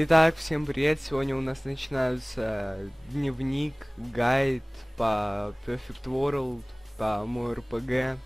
Итак, всем привет! Сегодня у нас начинается дневник, гайд по Perfect World, по мой РПГ.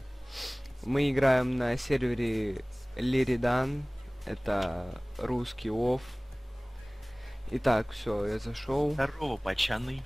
Мы играем на сервере Лиридан, это русский ОФ. Итак, все, я зашел. Здорово, пачаны.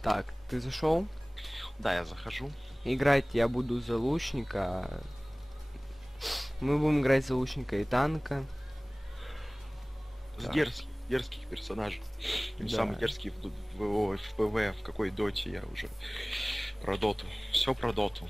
Так, ты зашел? Да, я захожу. Играть я буду за лучника. Мы будем играть за лучника и танка. С Да. дерзких, дерзких персонажей. Да. Самый дерзкий в, в, в ПВ, в какой доте я уже про доту. Все про доту.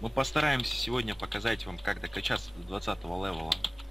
Мы постараемся сегодня показать вам, как докачаться до 20 левела.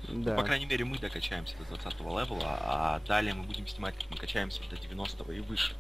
Ну, Да. По крайней мере, мы докачаемся до 20 левела, а далее мы будем снимать, как мы качаемся до 90 и выше.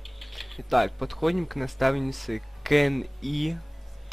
Итак, подходим к наставнице Кен И.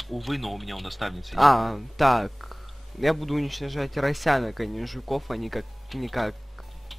Увы, но у меня у наставницы нет. А, так. Я буду уничтожать росянок, а не жуков, они как никак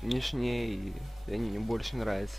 нежнее, и они мне больше нравятся.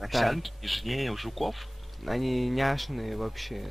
Овсянки нежнее жуков. Они няшные вообще.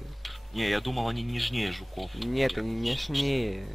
Не, я думал, они нежнее жуков. Нет, Я- они нежнее.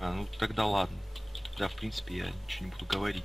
А, ну тогда ладно. Да, в принципе, я ничего не буду говорить.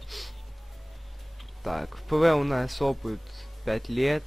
Так, в ПВ у нас опыт 5 лет.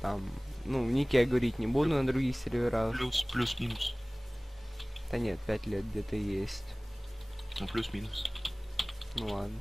Там, ну, ники я говорить не буду на других серверах. Плюс, плюс-минус. Да нет, 5 лет где-то есть. Ну, плюс-минус. Ну ладно.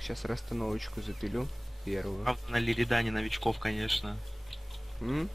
Сейчас расстановочку запилю. Первую. Правда, на Лиридане новичков, конечно. М?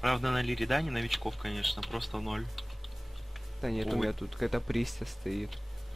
Правда, на Лиридане новичков, конечно, просто ноль. Да нет, у Ой. меня тут какая-то пристя стоит.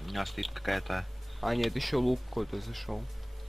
У меня стоит какая-то... А нет, еще лук какой-то зашел.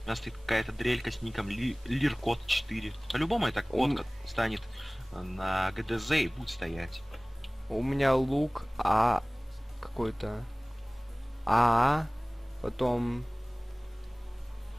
У стоит какая-то дрелька с ником Ли... Лиркод 4. По-любому это код Ум. который станет э, на ГДЗ и будет стоять. У меня лук А какой-то. А, потом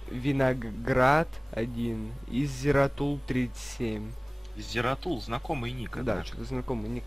Виноград один и Зератул 37. Зератул, знакомый ник. Да, что-то знакомый ник.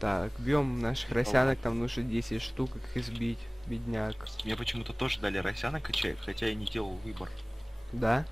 Так, бьем наших росянок, там нужно 10 штук, их избить, бедняк. Мне почему-то тоже дали росянок качать, хотя я не делал выбор. Да?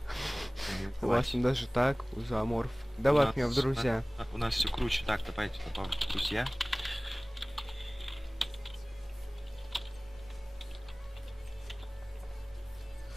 Не У вас даже так, у зооморф. У Добавь нас- меня в друзья. А, У нас все круче. Так, давайте добавим друзья.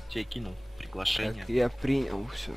Тебе кинул приглашение. Так, я принял все.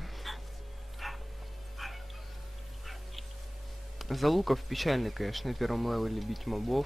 За луков печально, конечно, на первом левеле бить мобов.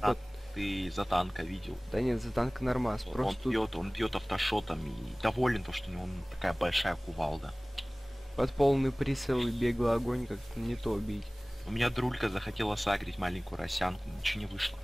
Тан- под... ты за танка видел. Да нет, за танк нормас. Он- Просто он бьет, он бьет автошотом и доволен то, что у него такая большая кувалда. под полный прицел и беглый огонь как-то не то бить. У меня друлька захотела сагрить маленькую росянку, ничего не вышло.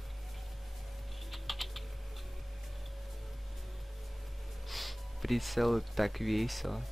Прицел это так весело.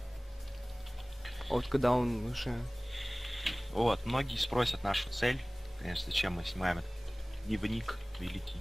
А Вот когда он уже... Вот, многие спросят нашу цель, конечно, зачем мы снимаем этот дневник великий.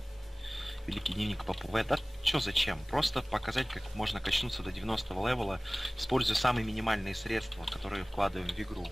Великий дневник по ПВ. Да чё зачем? Просто показать, как можно качнуться до 90 левела, используя самые минимальные средства, которые вкладываем в игру.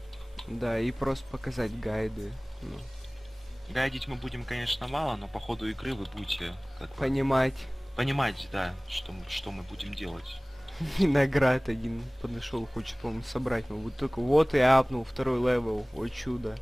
Да, и просто показать гайды. Ну, Гайдить мы будем, конечно, мало, но по ходу игры вы будете как бы, понимать. понимать, да, что, мы- что мы будем делать. Виноград один подошел, хочет, по-моему, собрать. Мы вот только вот и апнул второй левел. О чудо.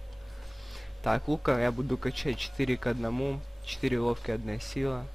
Так, лука я буду качать 4 к 1. 4 ловкие, одна сила.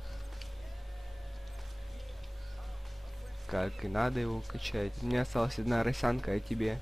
Как и надо его качать. У меня осталась одна росянка, а тебе?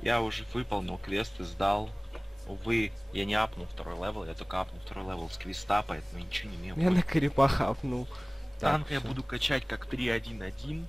Я уже выполнил квесты, сдал. Увы, я не апнул второй левел, я только апнул второй левел с квеста, поэтому ничего не имею. Я на крипах апнул. Танк я буду качать как 3-1-1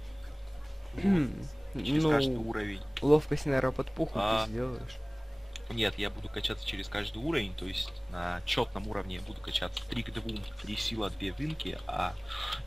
через каждый Ну, уровень. ловкость, наверное, под пуху А. ты сделаешь. Нет, я буду качаться через каждый уровень, то есть на четном уровне я буду качаться 3 к 2, 3 сила, 2 вынки, а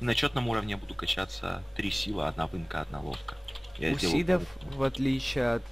на четном уровне я буду качаться 3 сила, 1 вынка, 1 ловка. Я У сидов, в отличие от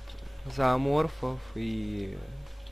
зооморфов и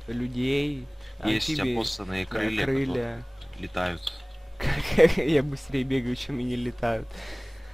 людей, есть амфибии, опоссанные крылья, крылья. летают. Я быстрее бегаю, чем они летают.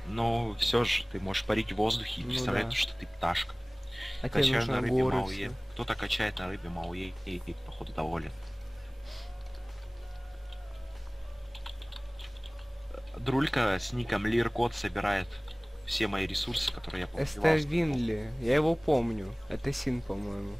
Но все же ты можешь парить в воздухе и Ну представлять, да. что ты пташка. А Качаю на рыбе горы Мауе. Кто-то качает на рыбе Мауе и, и походу доволен. Друлька с ником Лиркот собирает все мои ресурсы, которые я Эстер повбивал. Винли, я его помню. Это Син, по-моему.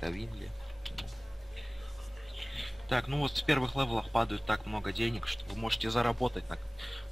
Ковинли. Так, ну вот с первых левелов падают так много денег, что вы можете заработать на,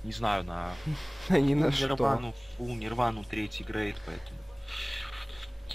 не знаю, на Ни на. Нирвану, full Нирвану третий грейд, поэтому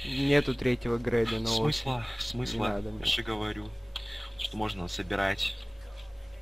Нету третьего грейда, но смысла, смысла, я же говорю, что можно собирать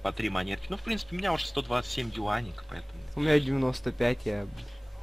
по три монетки. Ну, в принципе, у меня уже 127 юанек, поэтому У меня 95, я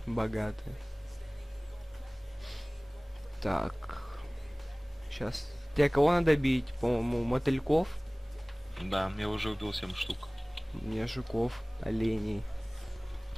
богатый. Так. Сейчас. Тебе кого надо бить? По-моему, мотыльков? Да, я уже убил 7 штук. Мне жуков, оленей.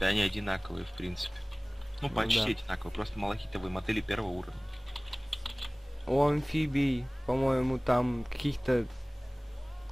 Да, они одинаковые, в принципе. Ну, Ну почти да. одинаковые, просто малахитовые мотыли первого уровня. У амфибий, по-моему, там каких-то...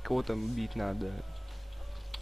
Кого там бить надо?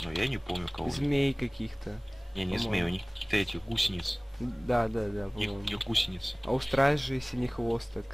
Но я не помню кого. Змей каких-то. Не, не змеи, у них какие-то эти гусеницы. Да, да, да, У них, у них гусеницы, А у стражи синехвосток.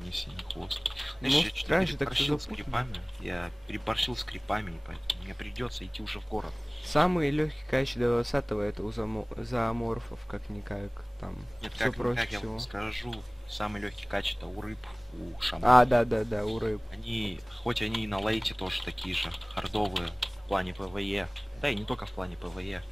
Не синий хвост. Ну, Знаешь, я что-то переборщил с крипами. Я переборщил с крипами, и поэтому мне придется идти уже в город. Самый легкий кач до 20 это у замо- зооморфов, как-никак. Там Нет, все как, проще как я всего. вам скажу, самый легкий кач это у рыб, у шаманов. А, да, да, да, у рыб. Они, хоть они и на лейте тоже такие же, хардовые в плане ПВЕ. Да и не только в плане ПВЕ.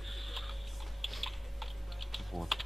Вот.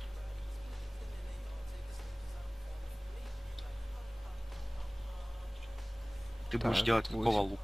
Ты будешь Так, делать восемь. какого лука?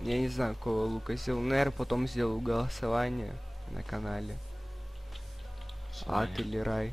Я не знаю, какого лука сделал. Наверное, потом сделаю голосование на канале. Ад или рай.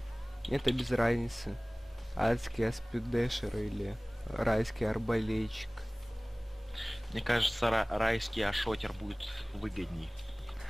Это без разницы. Адский аспидешер или райский арбалетчик. Мне кажется, ра- райский ашотер будет выгодней.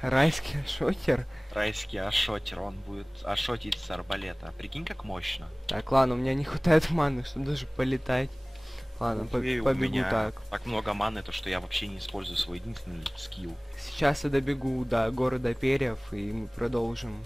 Райский шотер? Райский ашотер, он будет ашотить с арбалета. Прикинь, как мощно. Так, ладно, у меня не хватает маны, чтобы даже полетать. Ладно, по- у побегу меня так. Так много маны, то что я вообще не использую свой единственный скилл. Сейчас я добегу до города Перьев, и мы продолжим.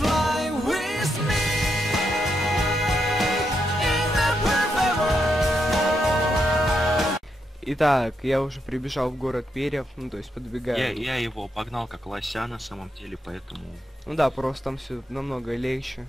Fly with me. Итак, я уже прибежал в город Перьев, ну то есть подбегаю. Я, я его погнал как лося на самом деле, поэтому... Ну да, просто там все намного легче.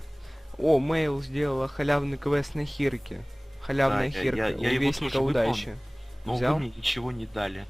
О, Мейл сделала халявный квест на Хирке. Халявная Да, я- Хирка, я- я его Вестника удачи. Но Взял? вы мне ничего не дали.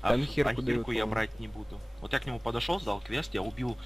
А, Там в- Хирку а дают, Хирку я брать не буду. Вот я к нему подошел, сдал квест, я убил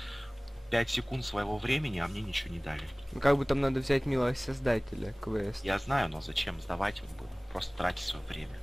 5 секунд своего времени, а мне ничего не дали. Ну как бы там надо взять милость создателя квест. Я знаю, но зачем сдавать его было? Просто тратить свое время.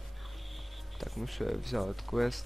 Так, ну все, я взял этот квест.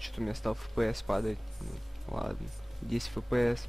Что-то у меня стал FPS падать. Ну, ладно. 10 FPS.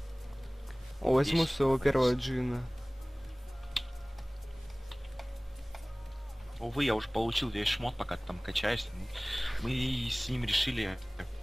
О, возьму 10 своего FPS. первого джина. Увы, я уже получил весь шмот, пока ты там качаешься. Мы с ним решили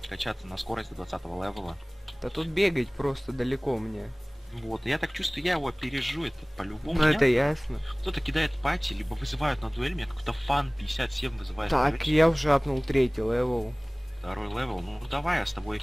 качаться на скорость до 20 левела. Да тут бегать просто далеко мне. Вот, я так чувствую, я его опережу, это по-любому. Ну это ясно. Кто-то кидает пати, либо вызывают на дуэль, меня какой-то фан 57 вызывает Так, дуэль. я уже апнул третий левел. Второй левел, ну давай я с тобой,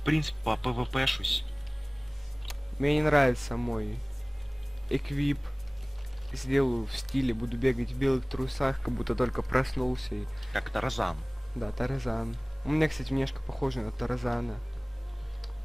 в принципе, по ПВПшусь. Мне не нравится мой эквип. Сделаю в стиле, буду бегать в белых трусах, как будто только проснулся. И... Как Тарзан. Да, Тарзан. У меня, кстати, внешка похожа на Тарзана.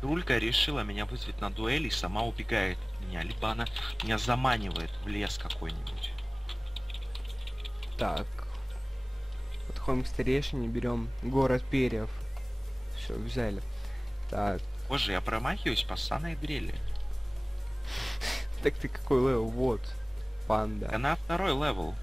Рулька решила меня вызвать на дуэль и сама убегает от меня, либо она меня заманивает в лес какой-нибудь. Так. Подходим к старейшине, берем город Перьев. Все, взяли. Так. Боже, я промахиваюсь по сраной дрели. Так ты какой левел? Вот. Панда. Она второй левел.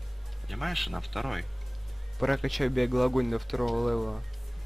Понимаешь, она второй. Прокачай беглый огонь до второго левела.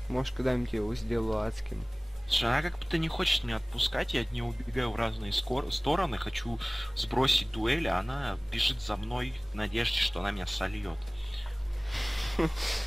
Может, когда-нибудь его сделаю адским. Слушай, она как будто не хочет меня отпускать, я от нее убегаю в разные скор- стороны, хочу сбросить дуэль, а она бежит за мной в надежде, что она меня сольет.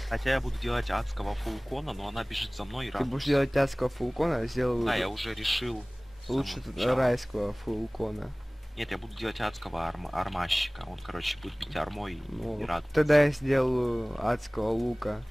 Хотя я буду делать адского фулкона, но она бежит за мной и Ты будешь делать адского фулкона, а сделаю Да, я уже решил. лучше райского фулкона. Нет, я буду делать адского арм- армащика. Он, короче, будет бить армой Ну, и радоваться. тогда я сделаю адского лука.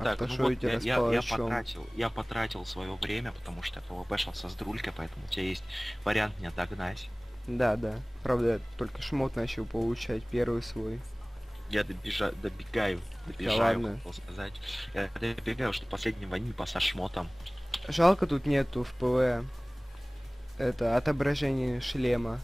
Так, ну вот я, я, я потратил, я потратил свое время, потому что я ПВПшился с друлькой, поэтому у тебя есть вариант меня догнать. Да, да. Правда, я только шмот начал получать первый свой. Я добежа... добегаю, добежаю, ладно. хотел сказать. Я добегаю, что последнего нипа со шмотом. Жалко тут нету в ПВ. Это отображение шлема.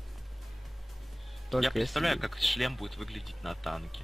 Только я представляю, если- как шлем будет выглядеть на танке.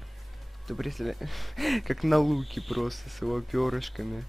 Ты представляешь, как на луке просто с его перышками.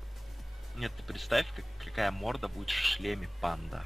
Нет, ты представь, как, какая морда будет в шлеме панда.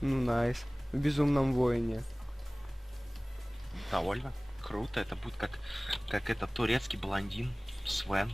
Ну, nice. В безумном воине. Довольно круто. Это будет как, как этот турецкий блондин Свен.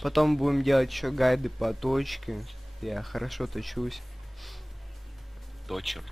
Потом будем делать еще гайды по точке. Я хорошо точусь. Точер.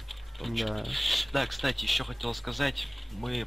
Да. Да, кстати, еще хотел сказать, мы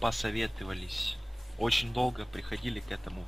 посоветовались, очень долго приходили к этому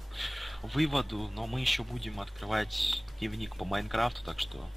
выводу, но мы еще будем открывать дневник по Майнкрафту, так что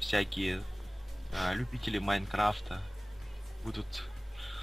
всякие а, любители Майнкрафта будут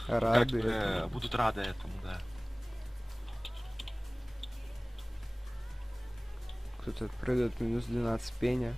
как Рады бы, этому. будут рады этому, да. Кто-то пройдет минус 12 пеня.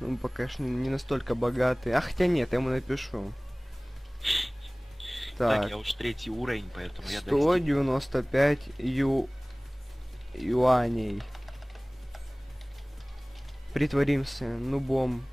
Ну, пока что не настолько богатый. А хотя нет, я ему напишу. Так, Так, я уж третий уровень, поэтому я достиг. 195 ю... юаней. Притворимся нубом.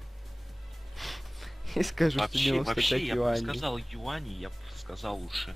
И скажу, что Вообще, 95 вообще, я юаней. сказал юани, я бы сказал лучше.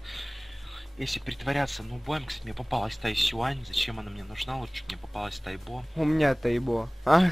Если притворяться нубоем, кстати, мне попалась та Сюань, зачем она мне нужна, лучше мне попалась Тайбо. У меня тайбо. А,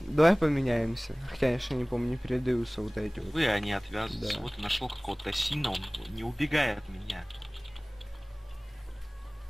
давай поменяемся. Хотя, я еще не помню, передаются вот эти вот. Вы, они отвязываются. Да. Вот нашел какого-то Сина, он не убегает от меня.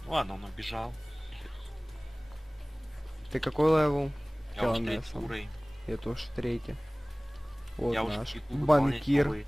Ладно, он убежал. Ты какой левел? Я уже Километр. третий уровень. Я тоже третий. Вот я уже наш. выполнять Банкир. новые-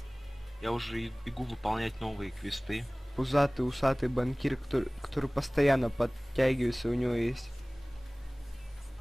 Я уже и бегу выполнять новые квесты. Пузатый, усатый банкир, который, который постоянно подтягивается, у него есть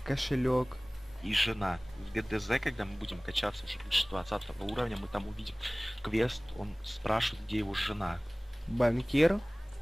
кошелек. И жена. В ГДЗ, когда мы будем качаться уже выше 20 уровня, мы там увидим квест, он спрашивает, где его жена. Банкир?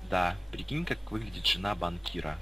Да, прикинь, как выглядит жена банкира.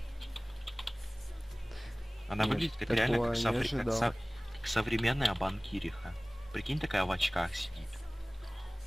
Она Нет, выглядит как реально как, совре- как со- как современная банкириха. Прикинь, такая в очках сидит.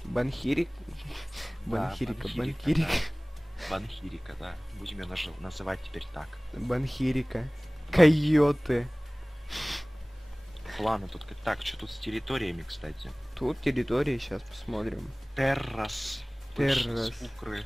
Банхирик? Банхирика, да. Банхирика, да. Будем ее называть теперь так. Банхирика. Койоты. Ладно, тут так, что тут с территориями, кстати. Тут территория, сейчас посмотрим. Террас. Террас. Укры.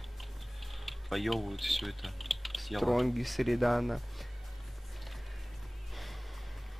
Воевывают все это. съела. Тронги, Средана.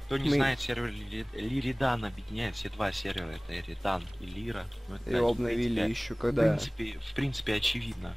Кто не Мы- знает, сервер Лири- Лиридан объединяет все два сервера. Это Эридан и Лира. Ну, это, И обновили в принципе, еще В когда. принципе, в принципе, очевидно.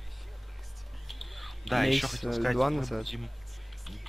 Да, еще Месяца хотел сказать, два назад. будем...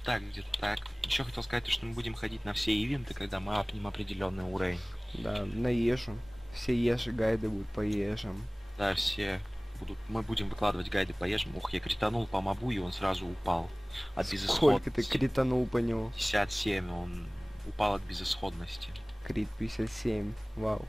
Так, где-то так. Еще хотел сказать, что мы будем ходить на все ивенты, когда мы апнем определенный уровень. Да, на ежу. Все ежи гайды будут по ежам. Да, все будут... Мы будем выкладывать гайды по ежам. Ух, я кританул по мобу, и он сразу упал. От Сколько ты безысходности. кританул по нему? 57, он упал от безысходности. Крит 57. Вау.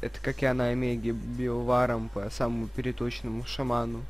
Это как я на Омеге бил варом по самому переточному шаману.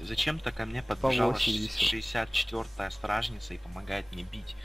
Зачем-то ко мне подбежала 80. 64-я стражница и помогает мне бить.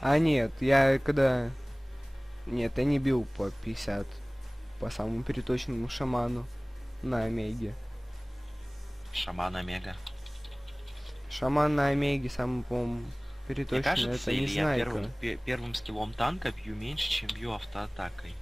А нет, я когда... Нет, я не бил по 50. По самому переточному шаману. На Омеге. Шаман Омега. Шаман на Омеге самый, по-моему, Мне переточный. кажется, это не я знайка. первым, пе- первым скиллом танка бью меньше, чем бью автоатакой.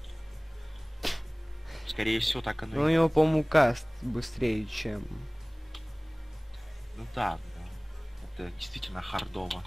Скорее всего, так оно Ну, у него, по-моему, каст быстрее, чем... Ну да, да. Это действительно хардово.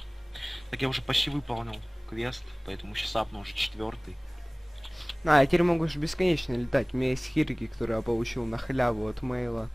Так я уже почти выполнил квест, поэтому сейчас апну уже четвертый. А, я теперь могу же бесконечно летать. У меня есть хирики, которые я получил на халяву от мейла.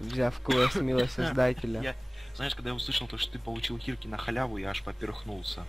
Взяв квест милого создателя. Знаешь, когда я услышал то, что ты получил хирки на халяву, я аж поперхнулся.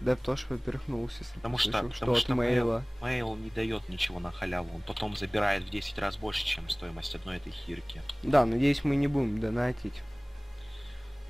Да тоже поперхнулся, если Потому что- потому от что мейла. Мейл не дает ничего на халяву, он потом забирает в 10 раз больше, чем стоимость одной этой хирки. Да, надеюсь, мы не будем донатить.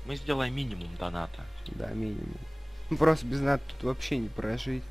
Мы сделаем минимум доната. Да, минимум. Ну, просто без ната тут вообще не прожить.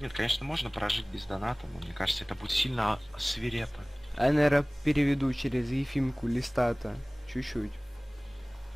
Нет, конечно, можно прожить без доната, но мне кажется, это будет сильно свирепо. А я, наверное, переведу через Ефимку листата. Чуть-чуть.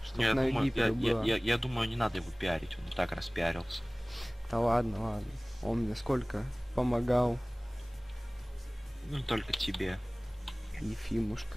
Чтоб Я думаю, я, я- я- я думаю, не надо его пиарить, он и так распиарился. Да ладно, ладно. Он мне сколько помогал. Ну, только тебе. Ефимушка.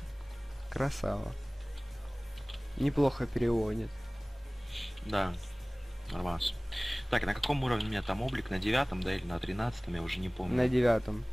Красава. Неплохо переводит. Да, нормально. Так, на каком уровне у меня там облик? На девятом, да, или на тринадцатом, я уже не помню. На девятом.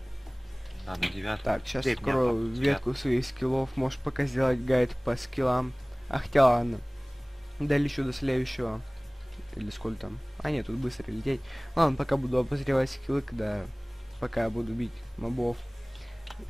Да, на девятом. Так, сейчас мне открою там ветку своих скиллов. Можешь пока сделать гайд по скиллам. А хотя ладно. Долечу до следующего. Или сколько там? А нет, тут быстро лететь. Ладно, пока буду обозревать скиллы, когда... Пока я буду бить мобов.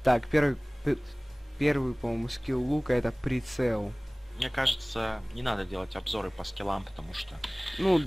Так, первый... Первый, по-моему, скилл лука это прицел. Мне кажется, не надо делать обзоры по скиллам, потому что Ну,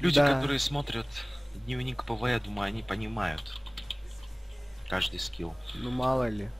люди, Да. которые смотрят дневник ПВ, я думаю, они понимают каждый скилл. ну мало ли.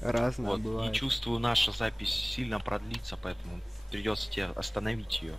Разное Вот, бывает. и чувствую, наша запись сильно продлится, поэтому придется тебе остановить ее.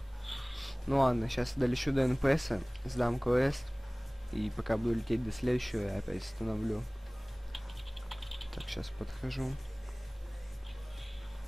Ну ладно, сейчас долечу до НПС, сдам квест. И пока буду лететь до следующего, я опять остановлю. Так, сейчас подхожу.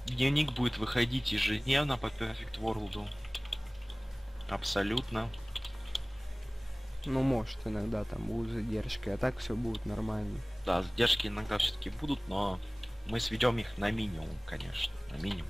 Дневник будет выходить ежедневно по Perfect World. Абсолютно. Ну, может, иногда там будут задержки, а так все будет нормально. Да, задержки иногда все-таки будут, но мы сведем их на минимум, конечно. На минимум.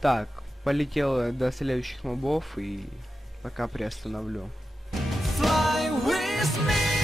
Так, полетел до следующих мобов и пока приостановлю. Fly with me.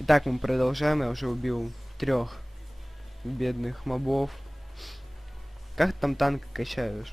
Итак, мы продолжаем. Я уже убил трех бедных мобов. Как ты там танк качаешь?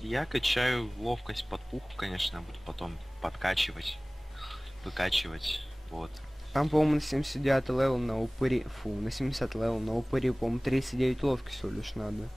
Я качаю ловкость под пуху, конечно, буду потом подкачивать, выкачивать. Вот. Там, по-моему, на 79 левел на упыре... Фу, на 70 левел на упыре, по-моему, 39 ловки всего лишь надо.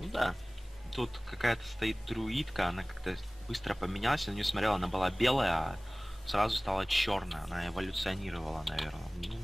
Ну да. Тут какая-то стоит друидка, она как-то быстро поменялась, на нее смотрел, она была белая, а сразу стала черная, она эволюционировала, наверное. Ну,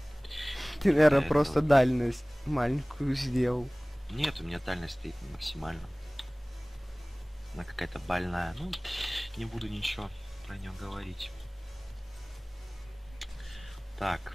Ты, наверное, Да, просто дальность маленькую сделал. нет, у меня дальность стоит максимально. Она какая-то больная. Ну, не буду ничего про нее говорить. Так.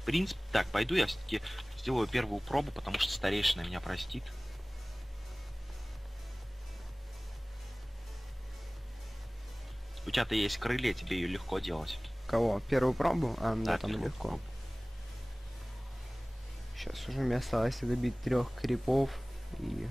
В принципе, так, пойду я все-таки сделаю первую пробу, потому что старейшина меня простит. У тебя-то есть крылья, тебе ее легко делать. Кого? Первую пробу? А, ну да, там легко. пробу. Сейчас уже мне осталось добить трех крипов и...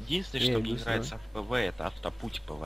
Единственное, что мне с нравится в ПВ, это автопуть ПВ.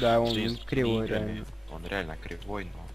Да, он кривой реально. Он реально кривой, но...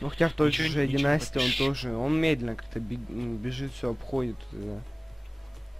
Ну хотя в той Ничего- же ничего династии он тоже, он медленно как-то бежит, все обходит. да.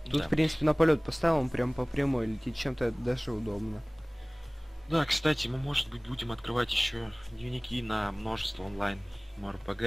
Тут, Да. в принципе, на полет поставил, он прям по прямой летит, чем-то это даже удобно. Да, кстати, мы, может быть, будем открывать еще дневники на множество онлайн МРПГ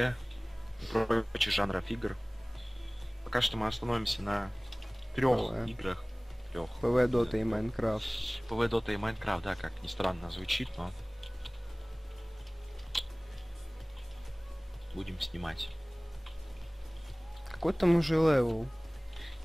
и прочих жанров игр. Пока что мы остановимся на трех играх. Трех. ПВ, Дота и Майнкрафт. ПВ, Дота и Майнкрафт, да, как ни странно звучит, но... Будем снимать. Какой там уже левел?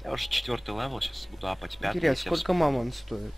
Я уже четвертый левел, сейчас буду апать пятый. Интересно, сколько мамон стоит?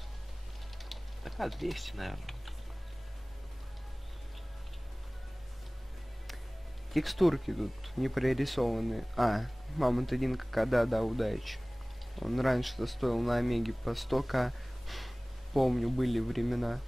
Такая 200, наверное. Текстурки тут не прорисованы. А, Мамонт один КК, да, да, удачи. Он раньше-то стоил на Омеге по 100к. Помню, были времена.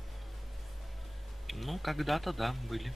Ну, когда-то, да, были.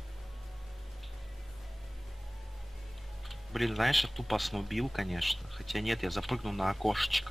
Блин, знаешь, я тупо снубил, конечно. Хотя нет, я запрыгнул на окошечко.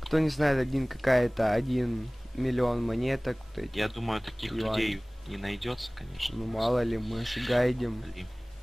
Кто не знает, один какая-то один миллион монеток, вот эти. Я думаю, таких Юань. людей не найдется, конечно. Ну мало ли, мы же гайдим.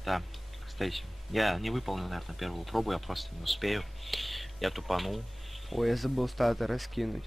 Да, кстати, я не выполнил, наверное, первую пробу, я просто не успею. Я тупанул. Ой, я забыл статы раскинуть.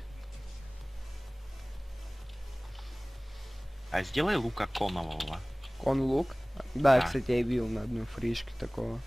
А сделай лука конового. Кон лук? Да, Да. кстати, я видел на одной фришке такого.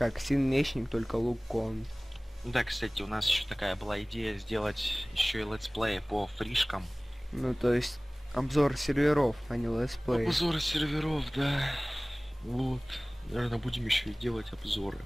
Как син мечник, только лук кон. Ну да, кстати, у нас еще такая была идея сделать еще и летсплей по фришкам. Ну, то есть, обзор серверов, а не летсплей. Обзоры серверов, да. Вот. Наверное, будем еще и делать обзоры.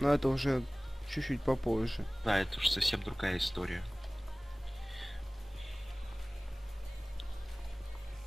Но это уже чуть-чуть попозже. Да, это уж совсем другая история.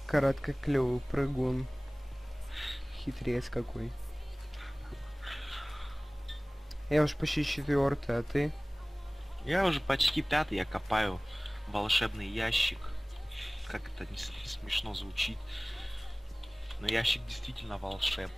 Короткоклёвый прыгун. Хитрец какой. Я уж почти четвертый, а ты? Я уже почти пятый, я копаю волшебный ящик. Как это не смешно звучит. Но ящик действительно волшебный.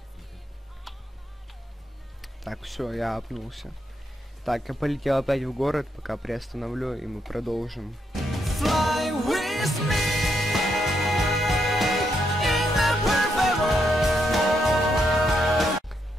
Так, все, я апнулся. Так, я полетел опять в город, пока приостановлю, и мы продолжим. fly with me.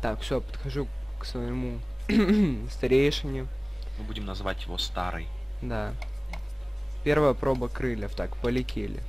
Так, все, подхожу к своему старейшине. Мы будем называть его Старый. Да. Первая проба крыльев. Так, полетели.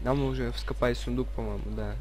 Нам уже вскопать сундук, по-моему, да.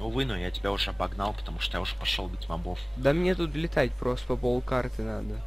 Увы, но я тебя уже обогнал, потому что я уже пошел бить мобов. Да мне тут летать просто по полкарты надо.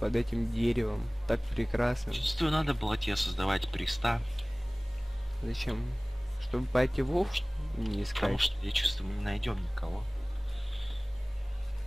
Под этим деревом. Так прекрасно. Чувствую, надо было тебе создавать приста, Зачем? Чтобы пойти Вов не потому искать. что я чувствую, мы не найдем никого.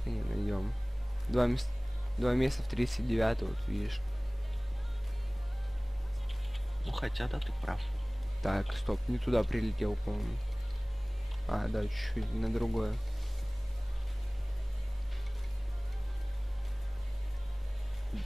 Не найдем. Два, мес- Два места в 39 вот видишь. Ну хотя да, ты прав. Так, стоп, не туда прилетел, по-моему. А, да, чуть-чуть на другое.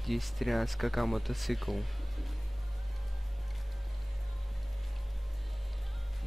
Десять тринадцать кака мотоцикл.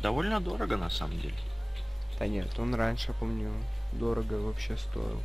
Довольно дорого на самом деле. Да нет, он раньше, помню, дорого вообще стоил.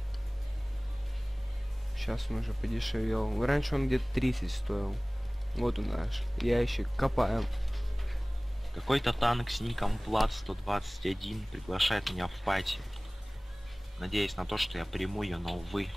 Сейчас он уже подешевел. Раньше он где-то 30 стоил. Вот он наш ящик. Копаем. Какой-то танк с ником Влад 121 приглашает меня в пати. Надеясь на то, что я приму ее, но увы.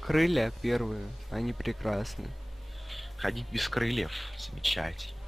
Крылья первые, они прекрасны. Ходить без крыльев, замечательно.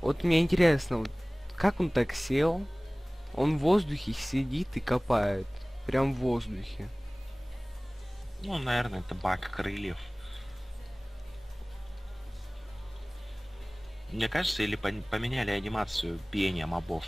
Вот мне интересно, вот как он так сел? Он в воздухе сидит и копает. Прям в воздухе. Ну, наверное, это баг крыльев. Мне кажется, или поменяли анимацию пения мобов.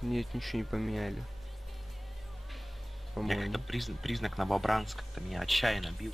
Нет, ничего не поменяли. Я По-моему. как-то призн- признак новобранца как-то меня отчаянно бил.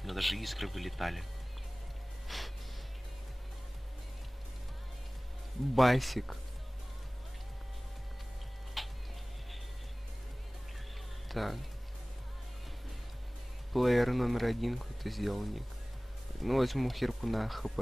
У меня даже искры вылетали. Басик. Так. Плеер номер один какой-то сделал ник. Ну, возьму херку на хп.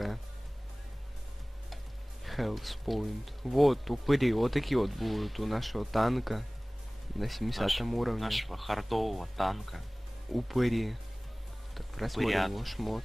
Health point. Вот, упыри. Вот такие вот будут у нашего танка. На 70 Наш- уровне. Нашего хардового танка. Упыри. Так, просмотрим Упырят. его шмот.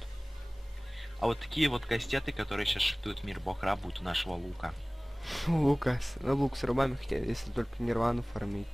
А вот такие вот кастеты, которые сейчас шифтуют мир бога, будут у нашего лука. Лукас. Ну, лук с рабами, хотя если только нирвану фармить.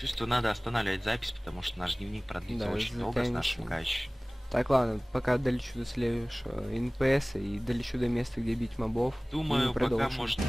Чувствую, надо останавливать запись, потому что наш дневник продлится Да, очень долго с нашим качеством. Так, ладно, пока долечу до следующего НПС и долечу до места, где бить мобов. и Думаю, пока продолжим. можно...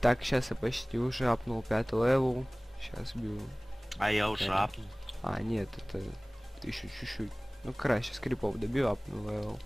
Итак, сейчас я почти уже апнул пятый левел. Сейчас бью. А я уже апнул. А, нет, это еще чуть-чуть. Ну, щас крипов добью, апну левел.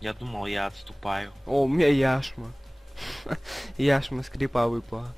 Я думал, я отступаю. О, у меня яшма. яшма с крипа выпала.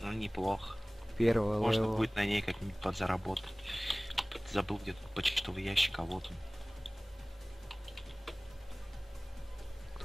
Ну, неплохо. Первого Можно левела. будет на ней как-нибудь подзаработать. Забыл где-то почтовый ящик, а вот он.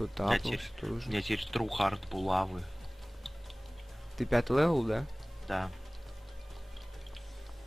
Кто-то Я апнулся У тоже. меня теперь true hard булавы. Ты пятый левел, да? Да.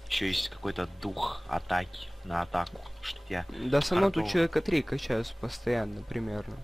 Еще есть какой-то дух атаки на атаку. Что я... Да само тут человека три качаются постоянно, примерно.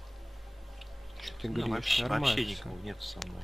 Что ты Ну, говоришь? вообще, Нормально вообще всё. никого нет со мной.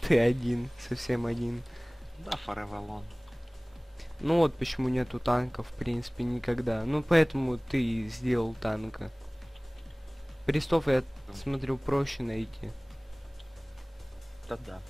Ты один, совсем один. Да, Alone. Ну вот почему нету танков, в принципе, никогда. Ну поэтому ты сделал танка. Престов, я смотрю, проще найти. Да-да.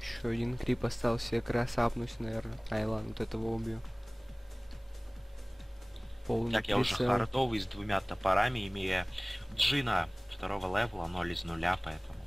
Еще один крип остался, я как раз апнусь, наверное. Ай, ладно, вот этого убью. Полный Так, я уже хардовый с двумя топорами, имея джина второго левела, 0 из нуля, поэтому...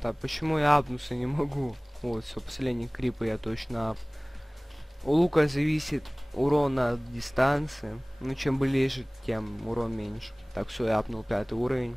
Так, почему я апнуться не могу? Вот, все, последний крип я точно ап. У лука зависит урон от дистанции. Ну, чем ближе, тем урон меньше. Так, все, я апнул пятый уровень.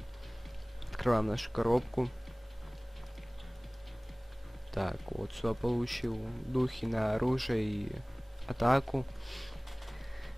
Открываем нашу коробку. Так, вот сюда получил духи на оружие и атаку.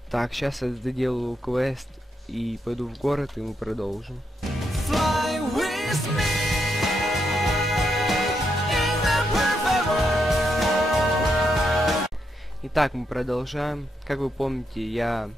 Так, сейчас я доделаю квест и пойду в город, и мы продолжим. Fly Итак, мы продолжаем. Как вы помните, я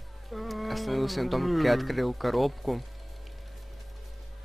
остановился на том, как я открыл коробку.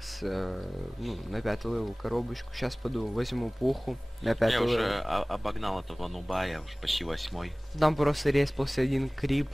С, э, ну, на пятый левел коробочку. Сейчас пойду, возьму пуху на пятый Я левел. уже обогнал этого нуба, я уже почти восьмой. Там просто респался один крип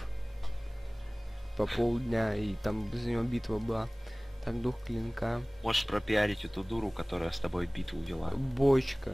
по полдня, и там за него битва была. Так, дух клинка. Можешь пропиарить эту дуру, которая с тобой битву вела. Бочка.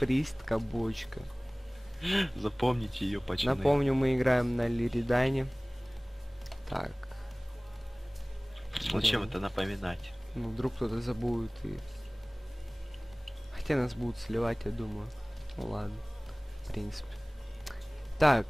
Пристка бочка. Запомните ее пацаны. Напомню, мы играем на Лиридане. Так. Зачем Блин. это напоминать? Ну, вдруг кто-то забудет и... Хотя нас будут сливать, я думаю. Ну ладно, в принципе. Так,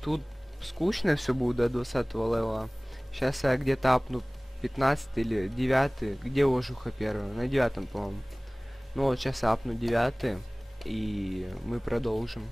тут скучно все будет до 20 левела. Сейчас я где-то апну 15 или 9. Где ожуха первая? На 9, по-моему. Ну вот сейчас апну 9. И мы продолжим.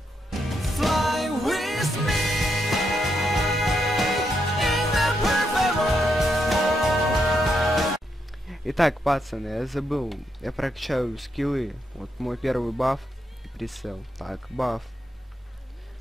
Итак, пацаны, я забыл. Я прокачаю скиллы. Вот мой первый баф и прицел. Так, баф.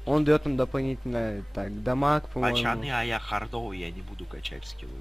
Он дает нам дополнительно, так, дамаг, по-моему. Пацаны, а я хардовый, я не буду качать скиллы.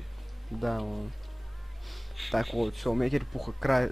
Да, он. Так вот, все, у меня теперь пуха кра-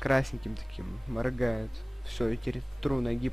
красненьким таким моргает. Все, я теперь true ноги.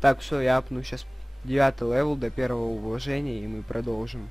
Так, все, я апну сейчас девятый левел до первого уважения, и мы продолжим.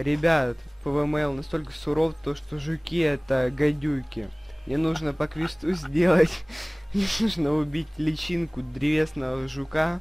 Ребят, ПВМЛ настолько суров, то что жуки это гадюки. Мне нужно по квесту сделать. Мне нужно убить личинку древесного жука.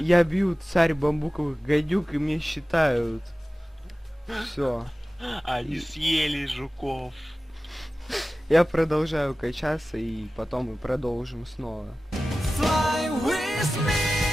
Я бью царь бамбуковых гадюк и мне считают. Все. Они съели жуков. Я продолжаю качаться и потом мы продолжим снова. Fly with me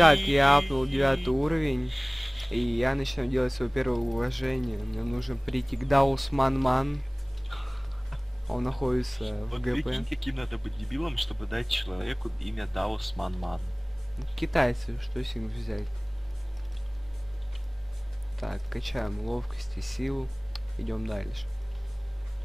Итак, я апнул девятый уровень. И я начинаю делать свое первое уважение. Мне нужно прийти к Даусман-ман. Он находится в Вот ГП. прикинь, каким надо быть дебилом, чтобы дать человеку имя Даус Манман. Китайцы, что с них взять? Так, качаем ловкость и силу. Идем дальше.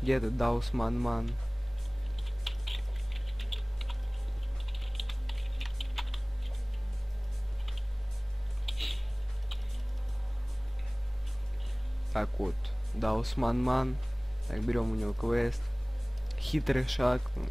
Где этот Даусман Ман? Так вот, Даусман Ман. Так, берем у него квест. Хитрый шаг. ну,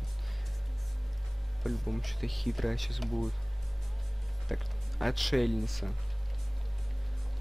По-любому что-то хитрое сейчас будет. Так, отшельница.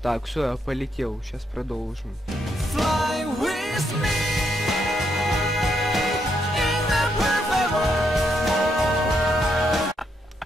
Так, все, я полетел. Сейчас продолжим. Fly with me.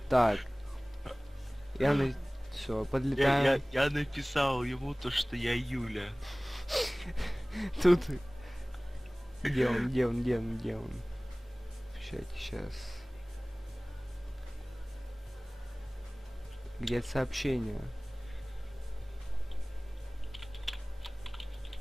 Так. Я на... Все, Я, подлетаю. я, я написал ему то, что я Юля. Тут... Где он, где он, где он, где он? Сейчас, сейчас. Где сообщение?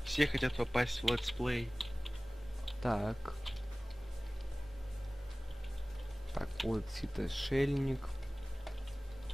Все хотят попасть в летсплей. Так. Так, вот ситошельник.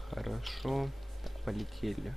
Хорошо. Так, полетели.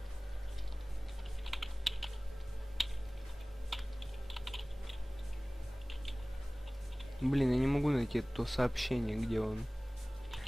Блин, я не могу найти то сообщение, где он.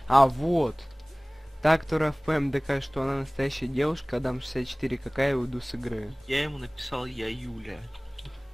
А, вот. Та, которая в ПМ докажет, что она настоящая девушка, Адам 64, какая я уйду с игры. Я ему написал я Юля.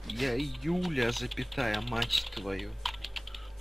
Я Юля, запятая, мать твою.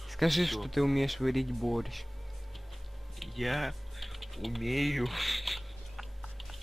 Скажи, Всё. что ты умеешь варить борщ. Я умею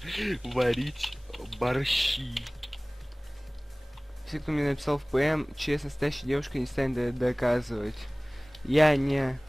варить борщи. Все, кто мне написал в ПМ, честно, настоящая девушка не станет доказывать. Я не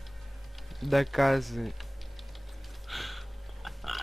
доказываю.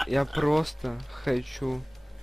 Я просто хочу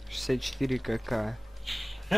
64 КК.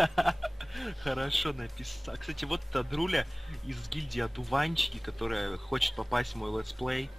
Хорошо написал. Кстати, вот эта друля из гильдии одуванчики, которая хочет попасть в мой летсплей.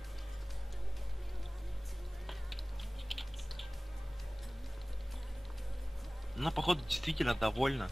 Она, походу, действительно довольна,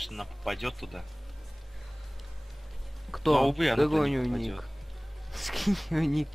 что она попадет туда. Кто? Но, увы, она Какой у туда не него попадет. ник? Скинь его ник.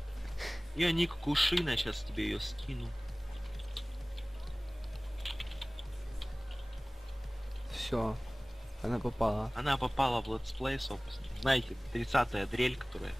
Я ник Кушина, сейчас тебе ее скину. Все. Она попала. Она попала в летсплей, собственно. Знаете, 30-я дрель, которая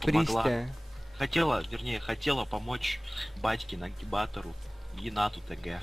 помогла. Пристя. Хотела, вернее, хотела помочь батьке нагибатору Енату ТГ.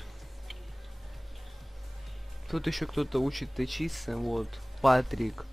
Тут еще кто-то учит тычиться, вот. Патрик.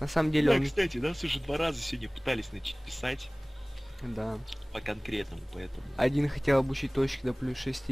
На самом деле Да, он... кстати, нас уже два раза сегодня пытались начать писать Да. по конкретному, поэтому... Один хотел обучить точки до плюс 6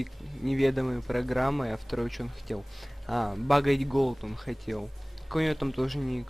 неведомой программой, а второй что он хотел? А, багать голд он хотел. Какой у него там тоже ник?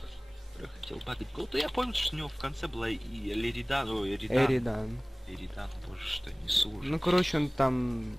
Я хотел багать гол. Да я помню, что у него в конце была и Леридан, ой, Эридан. Эридан. Эридан, боже, что несу уже. Ну, короче, он там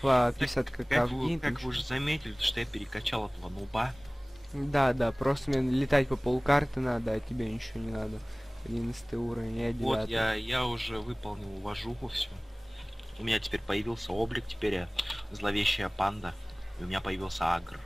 по 50 как, в вы, как вы уже заметили, что я перекачал этого нуба. Да, да, просто мне летать по полкарты надо, а тебе ничего не надо. 11 уровень, я 9. Вот, я, я уже выполнил уважуху все. У меня теперь появился облик, теперь я зловещая панда. И у меня появился агр.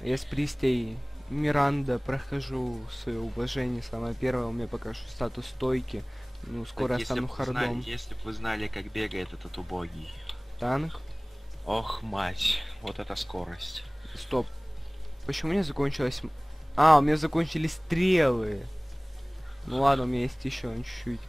Я с Пристей Миранда прохожу свое уважение самое первое, у меня пока что статус стойки. Ну, скоро я Так, стану б вы знали, хардом. если бы вы знали, как бегает этот убогий. Танк. Ох, мать, вот эта скорость. Стоп. Почему у меня закончилась... А, у меня закончились стрелы. Ну ладно, у меня есть еще чуть-чуть.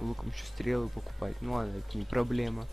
Луком еще стрелы покупать. Ну ладно, это не проблема.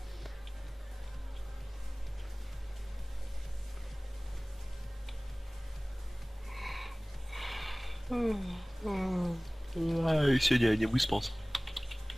Ай, сегодня я не выспался.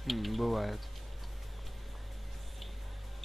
Бывает.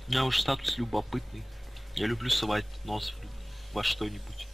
У меня уже статус любопытный. Я люблю совать нос во что-нибудь.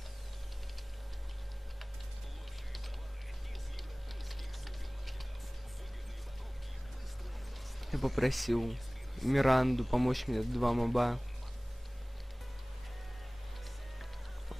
Я попросил Миранду помочь мне два моба.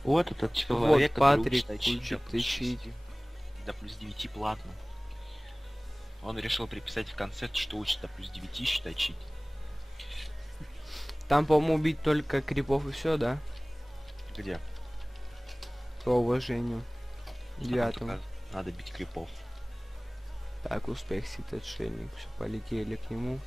Вот этот человек, который Патрик учит. 6, До плюс 9 платно. Он решил приписать в конце, что учит до плюс 9 считать чит. Там, по-моему, убить только крипов и все, да? Где? По уважению. Девятому. Надо бить крипов. Так, успех сит отшельник. Все, полетели к нему.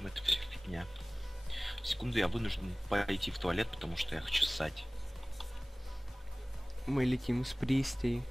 Ну, Это все фигня. Секунду, я вынужден пойти в туалет, потому что я хочу ссать. Мы летим с Пристей.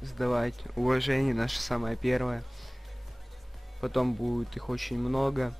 Сдавать уважение наше самое первое. Потом будет их очень много.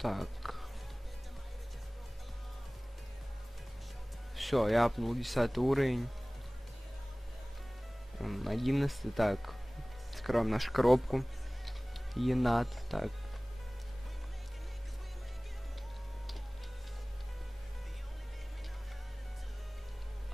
Так. Все, я апнул 10 уровень. М, 11, так. Откроем нашу коробку. Енат, так.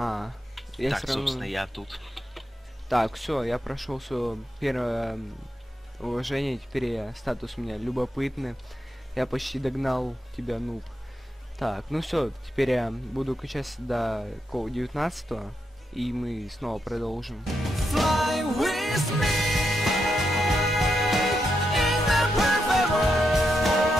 А, я так, равно- собственно, я тут. Так, все, я прошел свое первое уважение, теперь я, статус у меня любопытный. Я почти догнал тебя, нуб. Так, ну все, теперь я буду качаться до кого 19 и мы снова продолжим. Fly with me.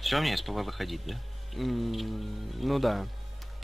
Все, мне СПВ выходить, да? М, Ну да.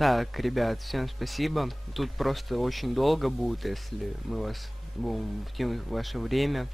Так, ребят, всем спасибо. Тут просто очень долго будет, если мы вас будем втянуть в ваше время.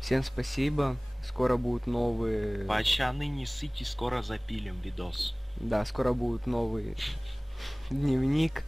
Всем спасибо. Скоро будут новые... Пачаны не сыти, скоро запилим видос. Да, скоро будет новый дневник.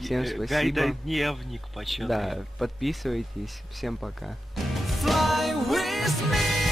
Всем Э, спасибо. Гайдодневник, пачаны. Да, подписывайтесь. Всем пока. Fly with me